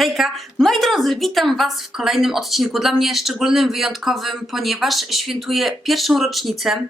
Hejka! Moi drodzy, witam Was w kolejnym odcinku. Dla mnie szczególnym, wyjątkowym, ponieważ świętuję pierwszą rocznicę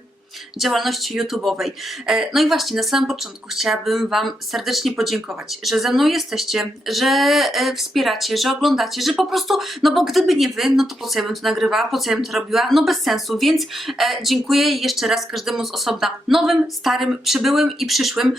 działalności YouTube'owej. E, No i właśnie, na samym początku chciałabym Wam serdecznie podziękować, że ze mną jesteście, że e, wspieracie, że oglądacie, że po prostu, no bo gdyby nie Wy, no to po co ja bym to nagrywała, po co ja bym to robiła? No bez sensu, więc e, dziękuję jeszcze raz każdemu z osobna, nowym, starym, przybyłym i przyszłym,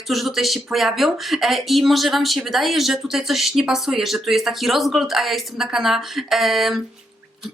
którzy tutaj się pojawią i może Wam się wydaje, że tutaj coś nie pasuje, że tu jest taki rozgold, a ja jestem taka na...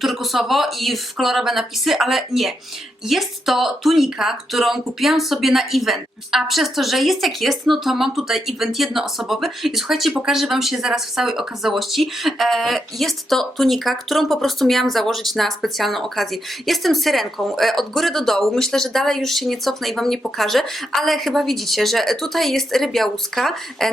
turkusowo i w kolorowe napisy, ale nie. Jest to tunika, którą kupiłam sobie na event. A przez to, że jest jak jest, no to mam tutaj event jednoosobowy i słuchajcie, pokażę Wam się zaraz w całej okazałości. E, jest to tunika, którą po prostu miałam założyć na specjalną okazję. Jestem syrenką e, od góry do dołu. Myślę, że dalej już się nie cofnę i Wam nie pokażę, ale chyba widzicie, że tutaj jest rybia łuska, e,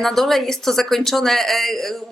na dole jest to zakończone e,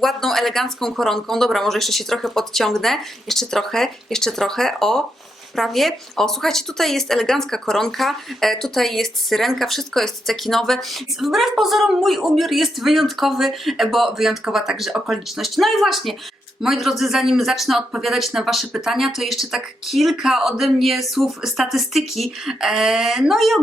ładną, elegancką koronką. Dobra, może jeszcze się trochę podciągnę. Jeszcze trochę, jeszcze trochę. O, prawie. O, słuchajcie, tutaj jest elegancka koronka, e, tutaj jest syrenka, wszystko jest cekinowe. Wbrew pozorom mój ubiór jest wyjątkowy, e, bo wyjątkowa także okoliczność. No i właśnie, Moi drodzy, zanim zacznę odpowiadać na Wasze pytania, to jeszcze tak kilka ode mnie słów statystyki. E, no i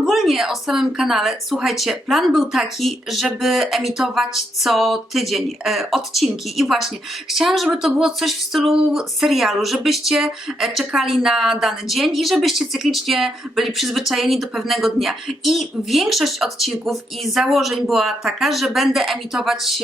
ogólnie o samym kanale. Słuchajcie, plan był taki, żeby emitować co tydzień e, odcinki. I właśnie, chciałam, żeby to było coś w stylu serialu, żebyście e, czekali na dany dzień i żebyście cyklicznie byli przyzwyczajeni do pewnego dnia. I większość odcinków i założeń była taka, że będę emitować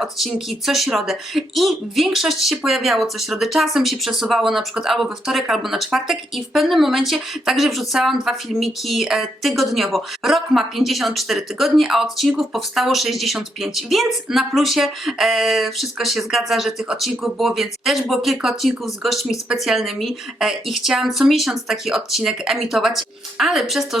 odcinki co środę. I większość się pojawiało co środę. Czasem się przesuwało na przykład albo we wtorek, albo na czwartek i w pewnym momencie także wrzucałam dwa filmiki e, tygodniowo. Rok ma 54 tygodnie, a odcinków powstało 65, więc na plusie e, wszystko się zgadza, że tych odcinków było więcej. Też było kilka odcinków z gośćmi specjalnymi e, i chciałam co miesiąc taki odcinek emitować, ale przez to,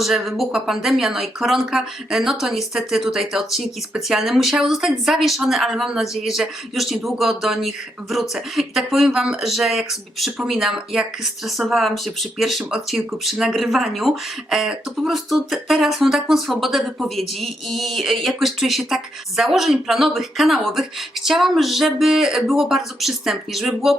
że wybuchła pandemia, no i koronka, e, no to niestety tutaj te odcinki specjalne musiały zostać zawieszone, ale mam nadzieję, że już niedługo do nich wrócę. I tak powiem Wam, że jak sobie przypominam, jak stresowałam się przy pierwszym odcinku, przy nagrywaniu, e, to po prostu te, teraz mam taką swobodę wypowiedzi i e, jakoś czuję się tak z założeń planowych, kanałowych. Chciałam, żeby było bardzo przystępnie, żeby było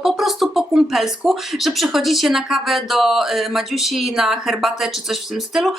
po prostu po kumpelsku, że przychodzicie na kawę do e, Madziusi, na herbatę czy coś w tym stylu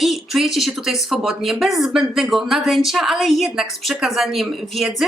i czujecie się tutaj swobodnie, bez zbędnego nadęcia, ale jednak z przekazaniem wiedzy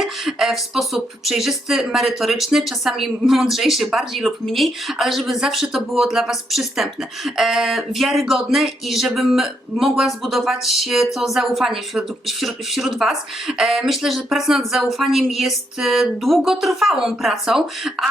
w sposób przejrzysty, merytoryczny, czasami mądrzejszy bardziej lub mniej, ale żeby zawsze to było dla Was przystępne, e, wiarygodne i żebym mogła zbudować to zaufanie wśród, wśród, wśród Was. E, myślę, że praca nad zaufaniem jest e, długotrwałą pracą,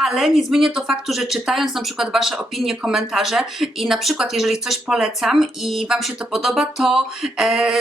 ale nie zmienia to faktu, że czytając na przykład Wasze opinie, komentarze i na przykład jeżeli coś polecam i Wam się to podoba, to e,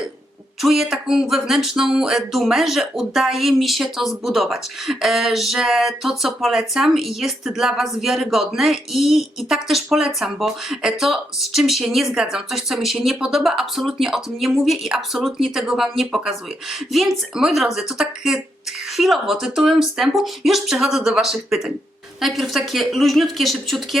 czuję taką wewnętrzną e, dumę, że udaje mi się to zbudować, e, że to, co polecam, jest dla Was wiarygodne i, i tak też polecam, bo e, to, z czym się nie zgadzam, coś, co mi się nie podoba, absolutnie o tym nie mówię i absolutnie tego Wam nie pokazuję. Więc, moi drodzy, to tak chwilowo, tytułem wstępu, już przechodzę do Waszych pytań. Najpierw takie luźniutkie, szybciutkie.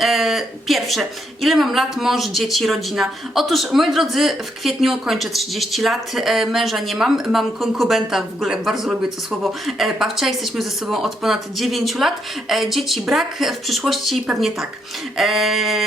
E, pierwsze, ile mam lat, mąż, dzieci, rodzina? Otóż, moi drodzy, w kwietniu kończę 30 lat, e, męża nie mam, mam konkubenta, w ogóle bardzo lubię to słowo e, Pawcia, jesteśmy ze sobą od ponad 9 lat, e, dzieci brak, w przyszłości pewnie tak.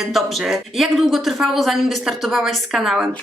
Dobrze, jak długo trwało, zanim wystartowałaś z kanałem?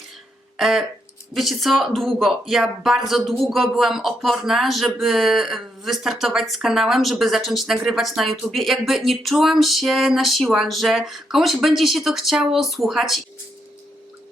Wiecie co? Długo. Ja bardzo długo byłam oporna, żeby wystartować z kanałem, żeby zacząć nagrywać na YouTubie. Jakby nie czułam się na siłach, że komuś będzie się to chciało słuchać.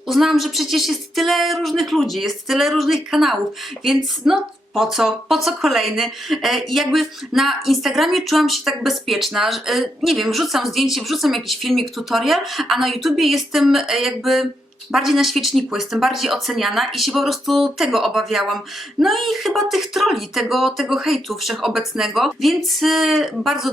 Uznałam, że przecież jest tyle różnych ludzi, jest tyle różnych kanałów, więc no po co? Po co kolejny? E, I jakby na Instagramie czułam się tak bezpieczna, e, nie wiem, wrzucam zdjęcie, wrzucam jakiś filmik, tutorial, a na YouTubie jestem e, jakby bardziej na świeczniku, jestem bardziej oceniana i się po prostu tego obawiałam. No i chyba tych troli, tego, tego hejtu wszechobecnego, więc y, bardzo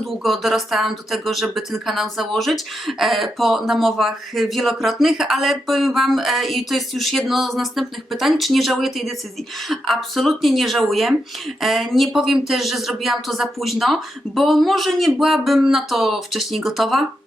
długo dorastałam do tego, żeby ten kanał założyć e, po namowach wielokrotnych, ale powiem Wam, e, i to jest już jedno z następnych pytań, czy nie żałuję tej decyzji? Absolutnie nie żałuję. E, nie powiem też, że zrobiłam to za późno, bo może nie byłabym na to wcześniej gotowa.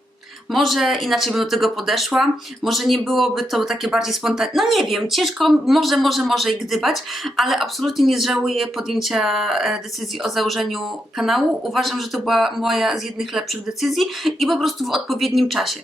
Może inaczej bym do tego podeszła, może nie byłoby to takie bardziej spontaniczne. No nie wiem, ciężko, może, może, może i gdybać, ale absolutnie nie żałuję podjęcia e, decyzji o założeniu kanału. Uważam, że to była moja z jednych lepszych decyzji i po prostu w odpowiednim czasie.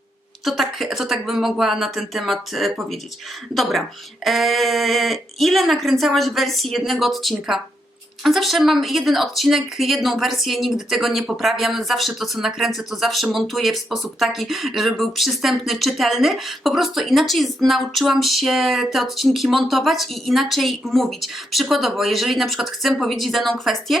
To tak, to tak bym mogła na ten temat e, powiedzieć. Dobra. E, ile nakręcałaś wersji jednego odcinka? Zawsze mam jeden odcinek, jedną wersję, nigdy tego nie poprawiam. Zawsze to, co nakręcę, to zawsze montuję w sposób taki, żeby był przystępny, czytelny. Po prostu inaczej nauczyłam się te odcinki montować i inaczej mówić. Przykładowo, jeżeli na przykład chcę powiedzieć daną kwestię,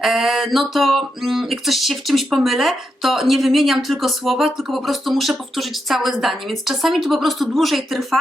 e, no to mm, jak coś się w czymś pomylę, to nie wymieniam tylko słowa, tylko po prostu muszę powtórzyć całe zdanie. Więc czasami to po prostu dłużej trwa,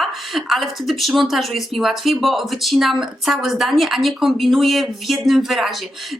ale wtedy przy montażu jest mi łatwiej, bo wycinam całe zdanie, a nie kombinuję w jednym wyrazie.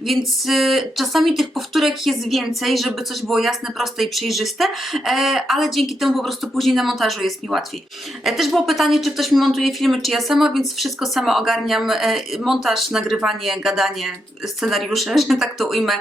Więc y, czasami tych powtórek jest więcej, żeby coś było jasne, proste i przejrzyste, e, ale dzięki temu po prostu później na montażu jest mi łatwiej. E, też było pytanie, czy ktoś mi montuje filmy, czy ja sama, więc wszystko sama ogarniam. E, montaż, nagrywanie, gadanie, scenariusze, że tak to ujmę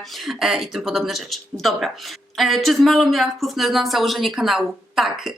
i tym podobne rzeczy. Dobra. Czy z Malą miała wpływ na założenie kanału? Tak.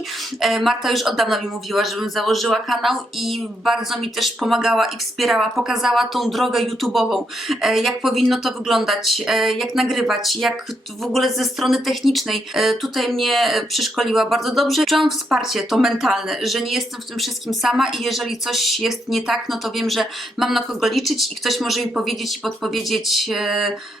E, Marta już od dawna mi mówiła, żebym założyła kanał i bardzo mi też pomagała i wspierała, pokazała tą drogę YouTube'ową, e, jak powinno to wyglądać, e, jak nagrywać, jak w ogóle ze strony technicznej. Tutaj mnie przeszkoliła bardzo dobrze. Czułam wsparcie to mentalne, że nie jestem w tym wszystkim sama i jeżeli coś jest nie tak, no to wiem, że mam na kogo liczyć i ktoś może mi powiedzieć i podpowiedzieć po-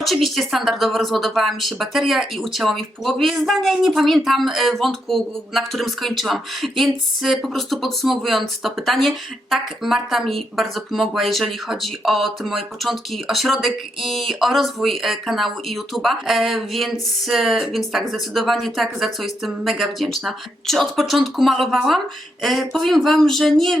Oczywiście standardowo rozładowała mi się bateria i ucięła mi w połowie zdania i nie pamiętam e, wątku, na którym skończyłam. Więc e, po prostu podsumowując to pytanie, tak, Marta mi bardzo pomogła, jeżeli chodzi o te moje początki, o środek i o rozwój e, kanału i YouTube'a, e, więc, e, więc tak, zdecydowanie tak, za co jestem mega wdzięczna. Czy od początku malowałam? E, Powiem Wam, że nie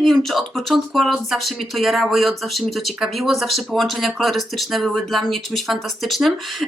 wiem, czy od początku, ale od zawsze mnie to jarało i od zawsze mi to ciekawiło. Zawsze połączenia kolorystyczne były dla mnie czymś fantastycznym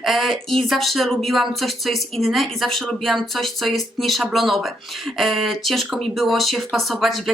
e, i zawsze lubiłam coś, co jest inne i zawsze lubiłam coś, co jest nieszablonowe. E, Ciężko mi było się wpasować w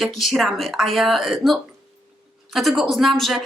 jakieś ramy, a ja, e, no, Dlatego uznałam, że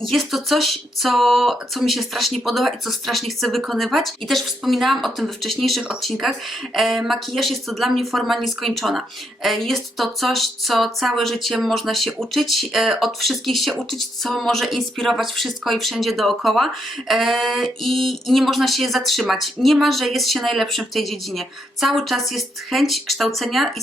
jest to coś, co, co mi się strasznie podoba i co strasznie chcę wykonywać. I też wspominałam o tym we wcześniejszych odcinkach. E, makijaż jest to dla mnie forma nieskończona. E, jest to coś, co całe życie można się uczyć, e, od wszystkich się uczyć, co może inspirować wszystko i wszędzie dookoła. E, i, I nie można się zatrzymać. Nie ma, że jest się najlepszym w tej dziedzinie. Cały czas jest chęć kształcenia i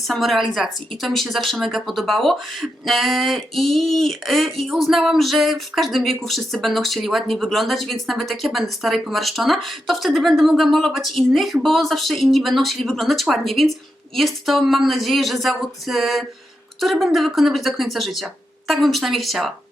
samorealizacji. I to mi się zawsze mega podobało. E, I, e, I uznałam, że w każdym wieku wszyscy będą chcieli ładnie wyglądać, więc nawet jak ja będę stara i pomarszczona, to wtedy będę mogła malować innych, bo zawsze inni będą chcieli wyglądać ładnie, więc jest to, mam nadzieję, że zawód, e, który będę wykonywać do końca życia. Tak bym przynajmniej chciała.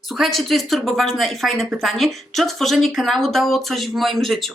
Słuchajcie, tu jest turbo ważne i fajne pytanie. Czy otworzenie kanału dało coś w moim życiu?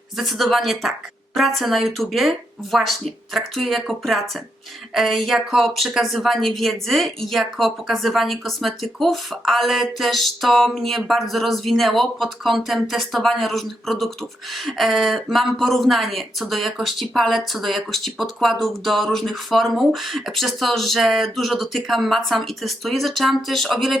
Zdecydowanie tak. Pracę na YouTubie właśnie traktuję jako pracę, e, jako przekazywanie wiedzy, jako pokazywanie kosmetyków, ale też to mnie bardzo rozwinęło pod kątem testowania różnych produktów. E, Mam porównanie co do jakości palet, co do jakości podkładów, do różnych formuł. E, Przez to, że dużo dotykam, macam i testuję, zaczęłam też o wiele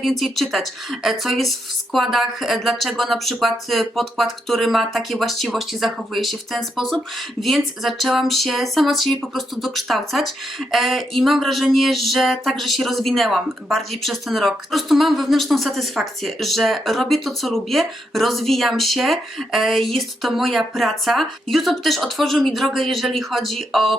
więcej czytać, co jest w składach, dlaczego na przykład podkład, który ma takie właściwości, zachowuje się w ten sposób, więc zaczęłam się sama z siebie po prostu dokształcać e, i mam wrażenie, że także się rozwinęłam bardziej przez ten rok. Po prostu mam wewnętrzną satysfakcję, że robię to, co lubię, rozwijam się, e, jest to moja praca. YouTube też otworzył mi drogę, jeżeli chodzi o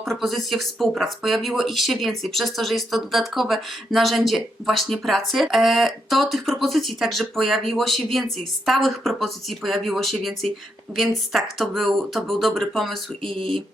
propozycje współprac. Pojawiło ich się więcej, przez to, że jest to dodatkowe narzędzie właśnie pracy, e, to tych propozycji także pojawiło się więcej, stałych propozycji pojawiło się więcej, więc tak, to był, to był dobry pomysł i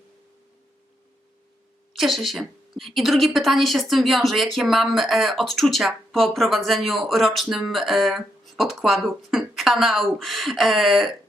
cieszę się. I drugie pytanie się z tym wiąże. Jakie mam e, odczucia po prowadzeniu rocznym e, podkładu kanału? E,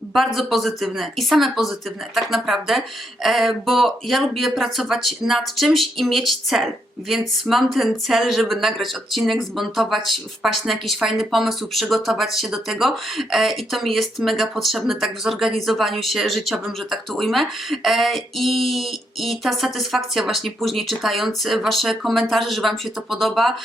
bardzo pozytywne i same pozytywne, tak naprawdę, e, bo ja lubię pracować nad czymś i mieć cel. Więc mam ten cel, żeby nagrać odcinek, zmontować, wpaść na jakiś fajny pomysł, przygotować się do tego e, i to mi jest mega potrzebne tak w zorganizowaniu się życiowym, że tak to ujmę. E, I, I ta satysfakcja właśnie później czytając Wasze komentarze, że Wam się to podoba,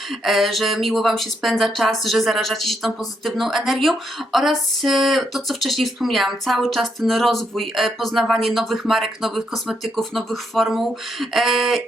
e, że miło Wam się spędza czas, że zarażacie się tą pozytywną energią oraz to, co wcześniej wspomniałam, cały czas ten rozwój, poznawanie nowych marek, nowych kosmetyków, nowych formuł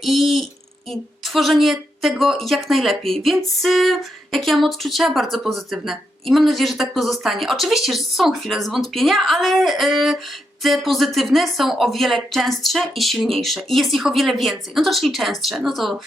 i, i tworzenie tego jak najlepiej. Więc y, jakie mam odczucia? Bardzo pozytywne. I mam nadzieję, że tak pozostanie. Oczywiście, że są chwile zwątpienia, ale y, te pozytywne są o wiele częstsze i silniejsze. I jest ich o wiele więcej. No to czyli częstsze. No to,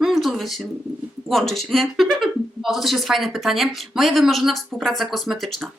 no to wiecie, łączy się, nie? O, to też jest fajne pytanie. Moja wymarzona współpraca kosmetyczna.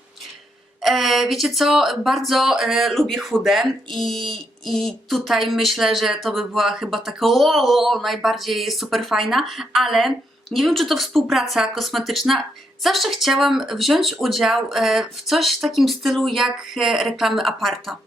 E, wiecie co, bardzo e, lubię chude i, i tutaj myślę, że to by była chyba taka o, najbardziej super fajna, ale nie wiem, czy to współpraca kosmetyczna. Zawsze chciałam wziąć udział e, w coś w takim stylu jak reklamy aparta.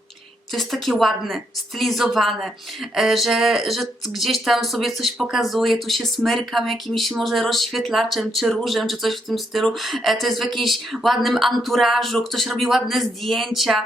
To jest takie ładne, stylizowane, e, że, że gdzieś tam sobie coś pokazuje, tu się smyrkam jakimś może rozświetlaczem, czy różem, czy coś w tym stylu. E, To jest w jakimś ładnym anturażu, ktoś robi ładne zdjęcia.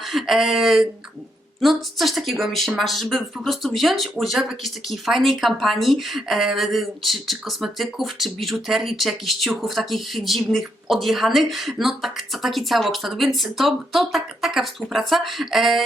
No, coś takiego mi się marzy, żeby po prostu wziąć udział w jakiejś takiej fajnej kampanii, e, czy, czy kosmetyków, czy biżuterii, czy jakichś ciuchów takich dziwnych, odjechanych, no tak, taki całokształt, więc to, to tak, taka współpraca, e,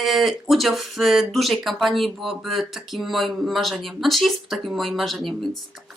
udział w dużej kampanii byłoby takim moim marzeniem, znaczy jest takim moim marzeniem, więc tak.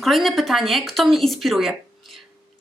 Kolejne pytanie, kto mnie inspiruje?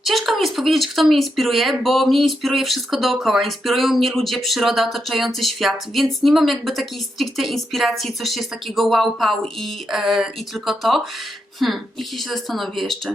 Ciężko mi jest powiedzieć, kto mnie inspiruje, bo mnie inspiruje wszystko dookoła. Inspirują mnie ludzie, przyroda, otaczający świat, więc nie mam jakby takiej stricte inspiracji, coś jest takiego wow, pał i, e, i tylko to. Hmm, niech się zastanowię jeszcze.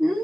Mm,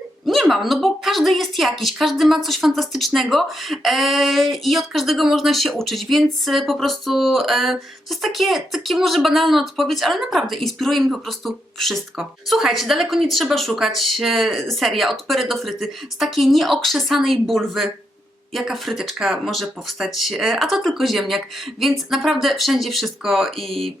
Nie mam, no bo każdy jest jakiś, każdy ma coś fantastycznego e, i od każdego można się uczyć, więc e, po prostu e, to jest takie, takie może banalna odpowiedź, ale naprawdę inspiruje mi po prostu wszystko. Słuchajcie, daleko nie trzeba szukać e, seria od pery do fryty z takiej nieokrzesanej bulwy. Jaka fryteczka może powstać, e, a to tylko ziemniak, więc naprawdę wszędzie wszystko i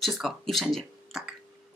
wszystko i wszędzie.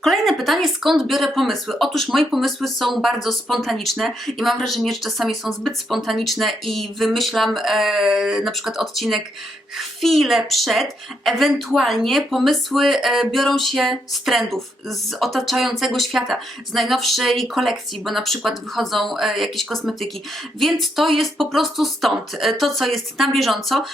Kolejne pytanie, skąd biorę pomysły? Otóż moje pomysły są bardzo spontaniczne i mam wrażenie, że czasami są zbyt spontaniczne i wymyślam e, na przykład odcinek chwilę przed. Ewentualnie pomysły e, biorą się z trendów, z otaczającego świata, z najnowszej kolekcji, bo na przykład wychodzą e, jakieś kosmetyki. Więc to jest po prostu stąd. E, to, co jest na bieżąco,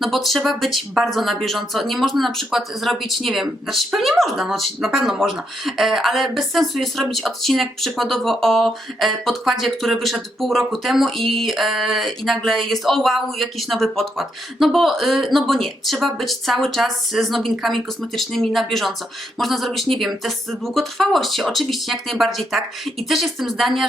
no bo trzeba być bardzo na bieżąco. Nie można na przykład zrobić, nie wiem, znaczy pewnie można, no, na pewno można, e, ale bez sensu jest robić odcinek przykładowo o e, podkładzie, który wyszedł pół roku temu i, e, i nagle jest o wow, jakiś nowy podkład. No bo, e, no bo nie, trzeba być cały czas z nowinkami kosmetycznymi na bieżąco. Można zrobić, nie wiem, test długotrwałości, oczywiście jak najbardziej tak i też jestem zdania,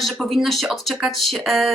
że powinno się odczekać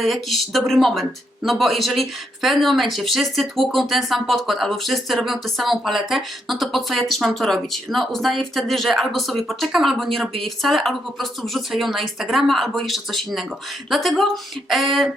jakiś dobry moment. No bo jeżeli w pewnym momencie wszyscy tłuką ten sam podkład, albo wszyscy robią tę samą paletę, no to po co ja też mam to robić? No uznaję wtedy, że albo sobie poczekam, albo nie robię jej wcale, albo po prostu wrzucę ją na Instagrama, albo jeszcze coś innego. Dlatego e,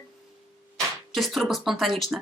to jest turbo spontaniczne.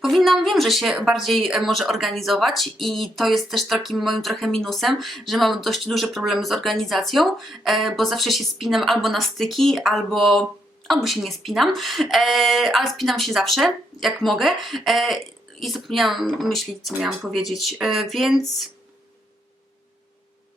Powinnam, wiem, że się bardziej e, może organizować i to jest też takim moim trochę minusem, że mam dość duże problemy z organizacją, e, bo zawsze się spinam albo na styki, albo, albo się nie spinam, e, ale spinam się zawsze, jak mogę e, i zapomniałam myśleć, co miałam powiedzieć, e, więc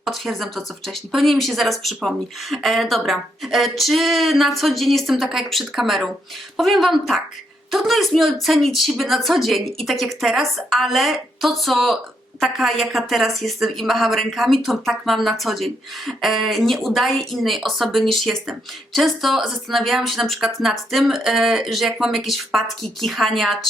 potwierdzam to, co wcześniej. Pewnie mi się zaraz przypomni. E, dobra, e, czy na co dzień jestem taka jak przed kamerą? Powiem Wam tak. Trudno jest mi ocenić siebie na co dzień i tak jak teraz, ale to, co taka jaka teraz jestem i macham rękami, to tak mam na co dzień. E, nie udaję innej osoby niż jestem. Często zastanawiałam się na przykład nad tym, e, że jak mam jakieś wpadki, kichania,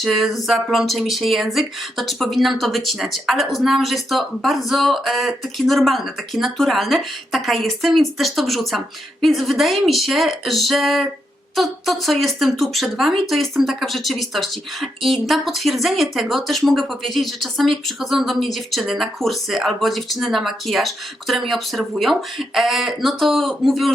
czy zaplącze mi się język, to czy powinnam to wycinać. Ale uznałam, że jest to bardzo e, takie normalne, takie naturalne. Taka jestem, więc też to wrzucam. Więc wydaje mi się, że to, to, co jestem tu przed Wami, to jestem taka w rzeczywistości. I na potwierdzenie tego też mogę powiedzieć, że czasami jak przychodzą do mnie dziewczyny na kursy albo dziewczyny na makijaż, które mnie obserwują, e, no to mówią,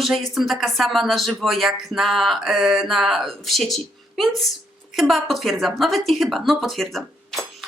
że jestem taka sama na żywo jak na, e, na, w sieci. Więc chyba potwierdzam. Nawet nie chyba, no potwierdzam.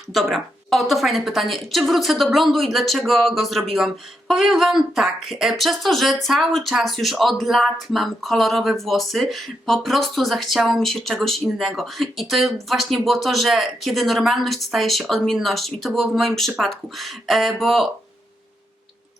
Dobra. O, to fajne pytanie. Czy wrócę do blondu i dlaczego go zrobiłam? Powiem Wam tak, e, przez to, że cały czas już od lat mam kolorowe włosy, po prostu zachciało mi się czegoś innego. I to właśnie było to, że kiedy normalność staje się odmiennością, i to było w moim przypadku, e, bo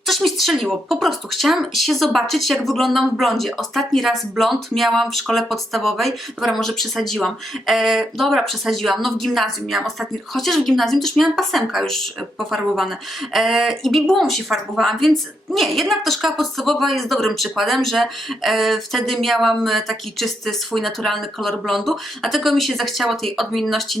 coś mi strzeliło. Po prostu chciałam się zobaczyć, jak wyglądam w blondzie. Ostatni raz blond miałam w szkole podstawowej. Dobra, może przesadziłam. E, dobra, przesadziłam. No w gimnazjum miałam ostatni, chociaż w gimnazjum też miałam pasemka już e, pofarbowane. E, I bibułą się farbowałam, więc nie, jednak ta szkoła podstawowa jest dobrym przykładem, że e, wtedy miałam e, taki czysty, swój naturalny kolor blondu, dlatego mi się zachciało tej odmienności,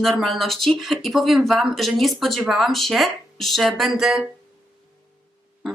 normalności i powiem Wam, że nie spodziewałam się, że będę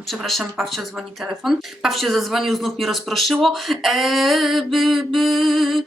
Przepraszam, Pawcio dzwoni telefon. Pawcio zadzwonił, znów mnie rozproszyło. Eee, by, by...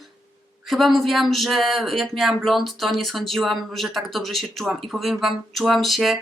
Chyba mówiłam, że jak miałam blond, to nie sądziłam, że tak dobrze się czułam. I powiem Wam, czułam się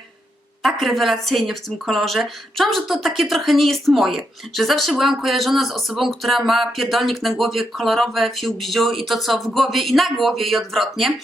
tak rewelacyjnie w tym kolorze. Czułam, że to takie trochę nie jest moje. Że zawsze byłam kojarzona z osobą, która ma pierdolnik na głowie, kolorowe fiu bździu i to co w głowie i na głowie i odwrotnie.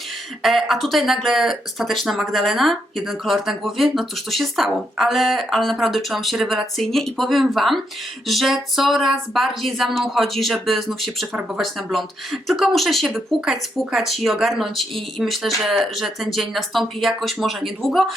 E, a tutaj nagle stateczna Magdalena, jeden kolor na głowie, no cóż to się stało. Ale, ale naprawdę czułam się rewelacyjnie i powiem Wam, że coraz bardziej za mną chodzi, żeby znów się przefarbować na blond. Tylko muszę się wypłukać, spłukać i ogarnąć i, i myślę, że, że ten dzień nastąpi jakoś, może niedługo.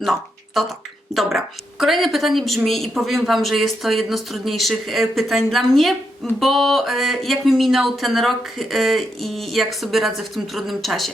No, to tak. Dobra. Kolejne pytanie brzmi i powiem Wam, że jest to jedno z trudniejszych e, pytań dla mnie, bo e, jak mi minął ten rok e, i jak sobie radzę w tym trudnym czasie.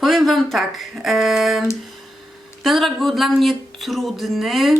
Powiem Wam tak. Ten rok był dla mnie trudny,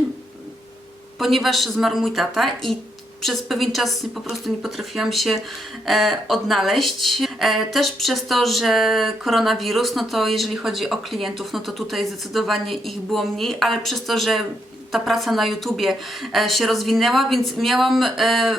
ponieważ zmarł mój tata i przez pewien czas po prostu nie potrafiłam się e, odnaleźć. E, też przez to, że koronawirus, no to jeżeli chodzi o klientów, no to tutaj zdecydowanie ich było mniej, ale przez to, że ta praca na YouTubie e, się rozwinęła, więc miałam e,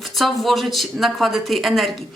w co włożyć nakłady tej energii.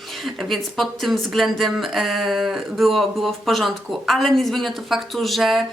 Więc pod tym względem e, było, było w porządku, ale nie zmienia to faktu, że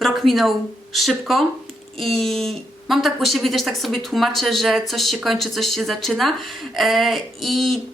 rok minął szybko i mam tak u siebie też tak sobie tłumaczę, że coś się kończy, coś się zaczyna e, i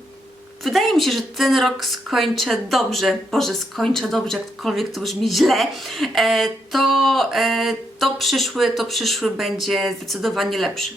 wydaje mi się, że ten rok skończę dobrze, Boże, skończę dobrze, jakkolwiek to brzmi źle, e, to, e, to przyszły, to przyszły będzie zdecydowanie lepszy.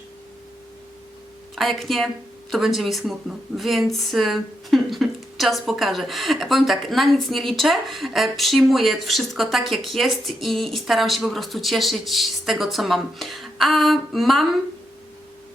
A jak nie, to będzie mi smutno, więc czas pokaże. Powiem tak, na nic nie liczę, przyjmuję wszystko tak jak jest i, i staram się po prostu cieszyć z tego, co mam. A mam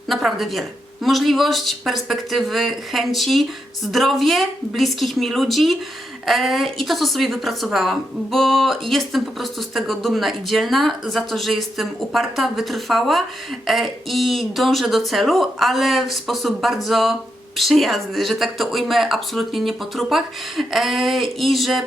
naprawdę wiele. Możliwość, perspektywy, chęci, zdrowie, bliskich mi ludzi e, i to, co sobie wypracowałam, bo jestem po prostu z tego dumna i dzielna za to, że jestem uparta, wytrwała e, i dążę do celu, ale w sposób bardzo przyjazny, że tak to ujmę, absolutnie nie po trupach e, i że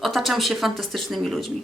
otaczam się fantastycznymi ludźmi.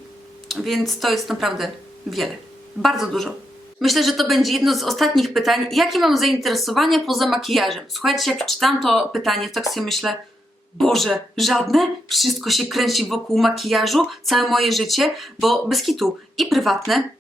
Więc to jest naprawdę wiele. Bardzo dużo. Myślę, że to będzie jedno z ostatnich pytań. Jakie mam zainteresowania poza makijażem? Słuchajcie, jak czytam to pytanie, tak sobie myślę, Boże, żadne? Wszystko się kręci wokół makijażu, całe moje życie, bo bez kitu i prywatne,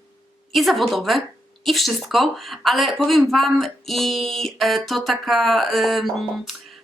i zawodowe, i wszystko, ale powiem Wam, i e, to taka.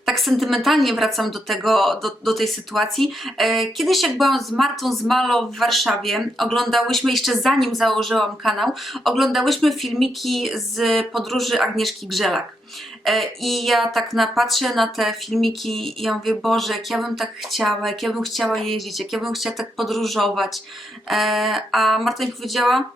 Tak sentymentalnie wracam do tego, do, do tej sytuacji. E, Kiedyś jak byłam z Martą z Malo w Warszawie, oglądałyśmy, jeszcze zanim założyłam kanał, oglądałyśmy filmiki z podróży Agnieszki Grzelak. E, I ja tak napatrzę na te filmiki i ja mówię, Boże, jak ja bym tak chciała, jak ja bym chciała jeździć, jak ja bym chciała tak podróżować. E, A Marta mi powiedziała,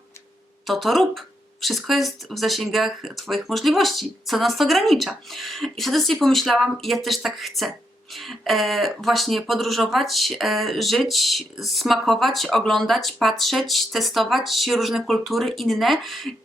to to rób. Wszystko jest w zasięgach Twoich możliwości. Co nas ogranicza? I wtedy sobie pomyślałam, ja też tak chcę. E, właśnie podróżować, e, żyć, smakować, oglądać, patrzeć, testować różne kultury inne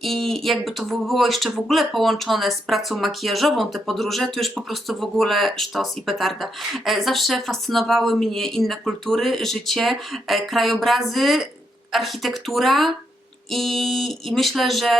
i jakby to było jeszcze w ogóle połączone z pracą makijażową, te podróże, to już po prostu w ogóle sztos i petarda. E, zawsze fascynowały mnie inne kultury, życie, e, krajobrazy, architektura, i, I myślę, że,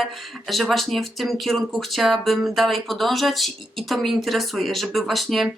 że właśnie w tym kierunku chciałabym dalej podążać i, i to mnie interesuje, żeby właśnie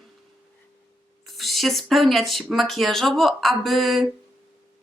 się spełniać makijażowo, aby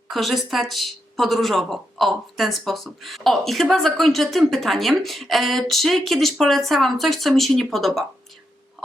korzystać podróżowo. O, w ten sposób. O, i chyba zakończę tym pytaniem, e, czy kiedyś polecałam coś, co mi się nie podoba?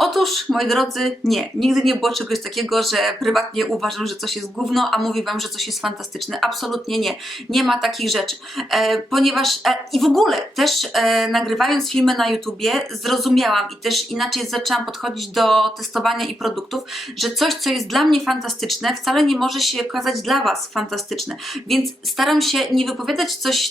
Otóż, moi drodzy, nie. Nigdy nie było czegoś takiego, że prywatnie uważam, że coś jest gówno, a mówię Wam, że coś jest fantastyczne. Absolutnie nie. Nie ma takich rzeczy. E, ponieważ e, i w ogóle też e, nagrywając filmy na YouTubie zrozumiałam i też inaczej zaczęłam podchodzić do testowania i produktów, że coś, co jest dla mnie fantastyczne, wcale nie może się okazać dla Was fantastyczne. Więc staram się nie wypowiadać coś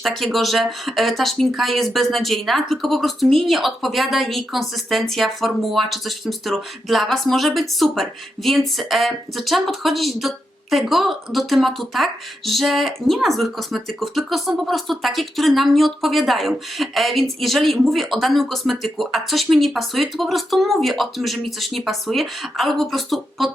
takiego, że e, ta szminka jest beznadziejna, tylko po prostu mi nie odpowiada jej konsystencja, formuła czy coś w tym stylu. Dla Was może być super. Więc e, zaczęłam podchodzić do tego, do tematu tak, że nie ma złych kosmetyków, tylko są po prostu takie, które nam nie odpowiadają. E, więc jeżeli mówię o danym kosmetyku, a coś mi nie pasuje, to po prostu mówię o tym, że mi coś nie pasuje, albo po prostu po,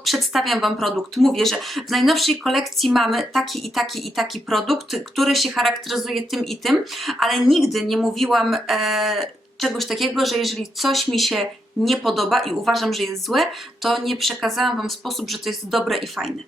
przedstawiam Wam produkt. Mówię, że w najnowszej kolekcji mamy taki i taki i taki produkt, który się charakteryzuje tym i tym, ale nigdy nie mówiłam e, czegoś takiego, że jeżeli coś mi się nie podoba i uważam, że jest złe, to nie przekazałam Wam w sposób, że to jest dobre i fajne.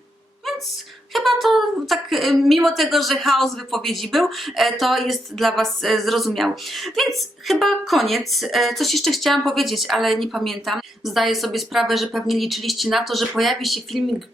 Więc chyba to tak, e, mimo tego, że chaos wypowiedzi był, e, to jest dla Was e, zrozumiały. Więc chyba koniec. Coś jeszcze chciałam powiedzieć, ale nie pamiętam. Zdaję sobie sprawę, że pewnie liczyliście na to, że pojawi się filmik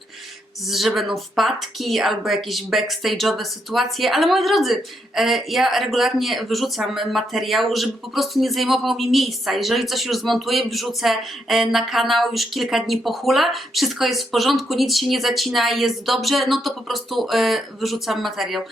że będą wpadki albo jakieś backstage'owe sytuacje, ale moi drodzy, e, ja regularnie wyrzucam materiał, żeby po prostu nie zajmował mi miejsca. Jeżeli coś już zmontuję, wrzucę e, na kanał już kilka dni po hula, wszystko jest w porządku, nic się nie zacina, jest dobrze, no to po prostu e, wyrzucam materiał.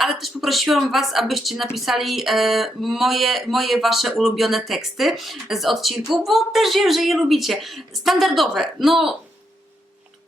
Ale też poprosiłam Was, abyście napisali moje, moje Wasze ulubione teksty z odcinku, bo też wiem, że je lubicie. Standardowe, no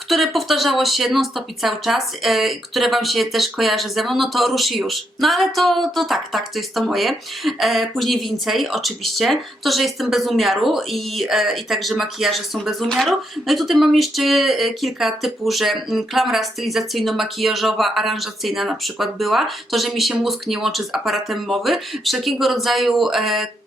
które powtarzało się non-stop i cały czas, e, które Wam się też kojarzy ze mną, no to rusz już. No ale to, to tak, tak, to jest to moje. E, później więcej, oczywiście. To, że jestem bez umiaru i, e, i także makijaże są bez umiaru. No i tutaj mam jeszcze e, kilka typu, że mm, klamra stylizacyjno-makijażowa, aranżacyjna na przykład była. To, że mi się mózg nie łączy z aparatem mowy. Wszelkiego rodzaju e,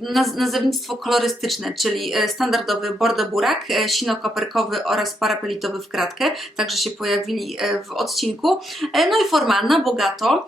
naz- nazewnictwo kolorystyczne, czyli e, standardowy bordo burak, e, sino-koperkowy oraz parapelitowy w kratkę, także się pojawili e, w odcinku. No i forma na bogato.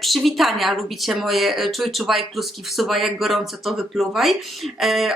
Przywitania, lubicie moje czuj, czuwaj, kluski wsuwaj, jak gorące to wypluwaj.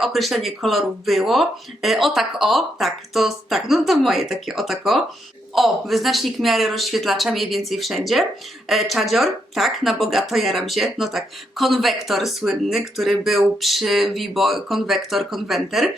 Określenie kolorów było. O tak o, tak, to tak, no to moje takie o tak o. O, wyznacznik miary rozświetlacza mniej więcej wszędzie. E, czadzior, tak, na bogato jaram się. No tak, konwektor słynny, który był przy Vibo, konwektor, konwenter.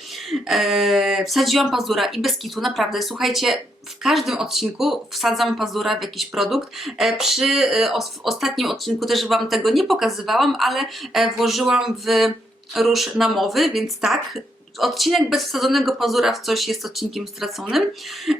E, wsadziłam pazura i bez kitu, naprawdę, słuchajcie, w każdym odcinku wsadzam pazura w jakiś produkt. E, przy e, w ostatnim odcinku też Wam tego nie pokazywałam, ale e, włożyłam w róż namowy, więc tak, odcinek bez wsadzonego pazura w coś jest odcinkiem straconym.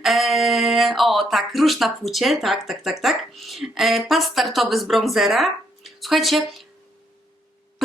E, o, tak, róż na płucie, tak, tak, tak, tak. E, pas startowy z bronzera. Słuchajcie,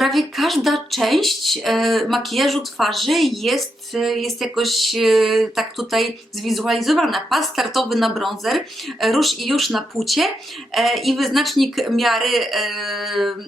prawie każda część e, makijażu twarzy jest, e, jest jakoś e, tak tutaj zwizualizowana. Pas startowy na bronzer, róż i już na płucie e, i wyznacznik miary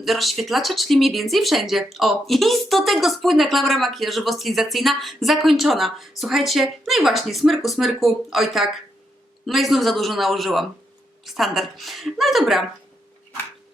rozświetlacza, czyli mniej więcej wszędzie. O, i do tego spójna klamra makijażowo-stylizacyjna zakończona. Słuchajcie, no i właśnie, smyrku, smyrku, oj tak. No i znów za dużo nałożyłam. Standard. No i dobra,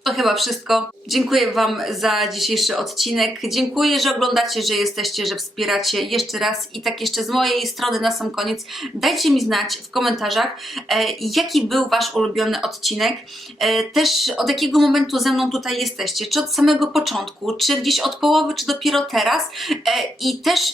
to chyba wszystko. Dziękuję Wam za dzisiejszy odcinek. Dziękuję, że oglądacie, że jesteście, że wspieracie jeszcze raz. I tak jeszcze z mojej strony na sam koniec, dajcie mi znać w komentarzach, e, jaki był Wasz ulubiony odcinek. E, też od jakiego momentu ze mną tutaj jesteście. Czy od samego początku, czy gdzieś od połowy, czy dopiero teraz. E, I też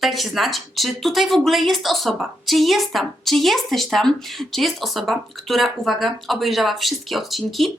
dajcie znać, czy tutaj w ogóle jest osoba, czy jest tam, czy jesteś tam, czy jest osoba, która, uwaga, obejrzała wszystkie odcinki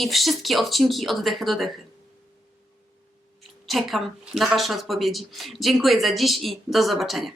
i wszystkie odcinki od dechy do dechy. Czekam na Wasze odpowiedzi. Dziękuję za dziś i do zobaczenia.